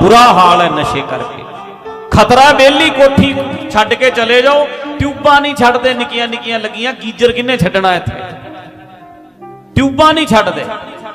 ਬੁਰਾ ਹਾਲ ਹੈ ਨਸ਼ੇ ਕਰਕੇ। ਖਤਰਾ ਬੇਲੀ ਕੋਠੀ ਛੱਡ ਕੇ ਚਲੇ ਜਾਓ, ਟਿਊਬਾਂ ਨਹੀਂ ਛੱਡਦੇ, ਨਿੱਕੀਆਂ ਨਿੱਕੀਆਂ ਲੱਗੀਆਂ, ਗੀਜਰ ਕਿੰਨੇ ਛੱਡਣਾ ਇੱਥੇ? ਟਿਊਬਾਂ ਨਹੀਂ ਛੱਡਦੇ।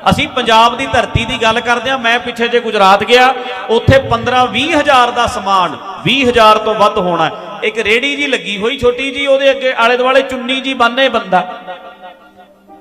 ਅਸੀਂ ਪੰਜਾਬ ਦੀ ਧਰਤੀ ਦੀ ਗੱਲ ਕਰਦੇ ਆ ਮੈਂ ਪਿੱਛੇ ਜੇ ਗੁਜਰਾਤ ਗਿਆ, ਉੱਥੇ 15 20 ਹਜ਼ਾਰ ਦਾ ਸਮਾਨ 20 ਹਜ਼ਾਰ ਤੋਂ ਵੱਧ ਹੋਣਾ ਇੱਕ ਰੇੜੀ ਜੀ ਲੱਗੀ ਹੋਈ ਛੋਟੀ ਜੀ, ਉਹਦੇ ਅੱਗੇ ਆਲੇ ਦੁਆਲੇ ਚੁੰਨੀ ਜੀ ਬੰਨੇ ਬੰਦਾ।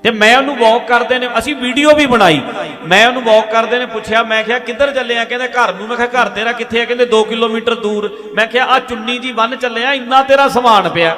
ਤੇ ਮੈਂ ਉਹਨੂੰ ਵਾਕ ਕਰਦੇ ਨੇ, ਅਸੀਂ ਵੀਡੀਓ ਵੀ ਬਣਾਈ। ਮੈਂ ਉਹਨੂੰ ਵਾਕ ਕਰਦੇ ਨੇ ਪੁੱਛਿਆ, ਮੈਂ ਕਿਹਾ, ਕਿੱਧਰ ਚੱਲੇ ਆ? ਕਹਿੰਦੇ, ਘਰ ਨੂੰ। ਮੈਂ ਕਿਹਾ, ਘਰ ਤੇਰਾ ਕਿੱਥੇ ਆ? ਕਹਿੰਦੇ 2 ਕਿਲੋਮੀਟਰ ਦੂਰ। ਮੈਂ ਕਿਹਾ ਆ ਚੁੰਨੀ ਜੀ ਬੰਨ ਚੱਲੇ ਆ, ਇੰਨਾ ਤੇਰਾ ਸਮਾਨ ਪਿਆ।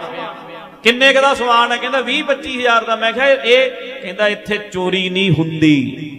ਕਿੰਨੇ ਕੁ ਦਾ ਸਮਾਨ ਹੈ ਕਹਿੰਦਾ 20 25000 ਦਾ। ਮੈਂ ਕਿਹਾ, ਇਹ ਕਹਿੰਦਾ, ਇੱਥੇ ਚੋਰੀ ਨਹੀਂ ਹੁੰਦੀ।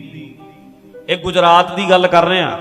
ਇਹ ਗੁਜਰਾਤ ਦੀ ਗੱਲ ਕਰ ਰਹੇ ਆ।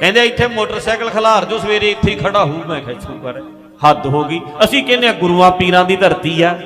ਕਹਿੰਦੇ, ਇੱਥੇ ਮੋਟਰਸਾਈਕਲ ਖਲਾਰ ਜੋ, ਸਵੇਰੇ ਇੱਥੇ ਹੀ ਖੜਾ ਹੋਊ। ਮੈਂ ਕਿਹਾ ਸ਼ੁਕਰ ਹੱਦ ਹੋ ਗਈ। ਅਸੀਂ ਕਹਿੰਦੇ ਆ, ਗੁਰੂਆਂ ਪੀਰਾਂ ਦੀ ਧਰਤੀ ਆ।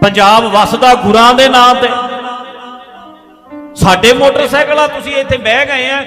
ਪੰਜਾਬ ਵਸਦਾ ਗੁਰਾਂ ਦੇ ਨਾਂ ਤੇ। ਸਾਡੇ ਮੋਟਰਸਾਈਕਲ ਆ ਤੁਸੀਂ ਇੱਥੇ ਬਹਿ ਗਏ ਆ